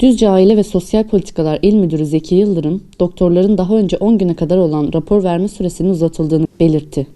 Düzce Aile ve Sosyal Politikalar İl Müdürü Zeki Yıldırım, doktorların daha önce 10 güne kadar olan rapor verme süresinin uzatıldığını belirtti.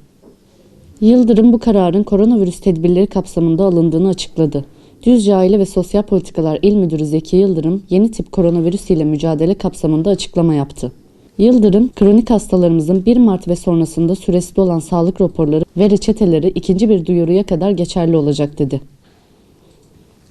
Yıldırım bu kararın koronavirüs tedbirleri kapsamında alındığını açıkladı. Düzce Aile ve Sosyal Politikalar İl Müdürü Zeki Yıldırım, yeni tip koronavirüs ile mücadele kapsamında açıklama yaptı. Yıldırım, kronik hastalarımızın 1 Mart ve sonrasında süresi dolan sağlık raporları ve reçeteleri ikinci bir duyuruya kadar geçerli olacak dedi.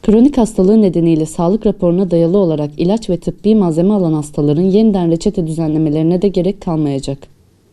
Kronik hastalığı nedeniyle sağlık raporuna dayalı olarak ilaç ve tıbbi malzeme alan hastaların yeniden reçete düzenlemelerine de gerek kalmayacak.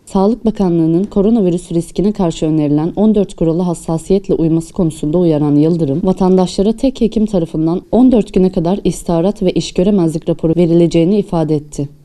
Sağlık Bakanlığı'nın koronavirüs riskine karşı önerilen 14 kurala hassasiyetle uyması konusunda uyaran Yıldırım, vatandaşlara tek hekim tarafından 14 güne kadar istiharat ve iş göremezlik raporu verileceğini ifade etti.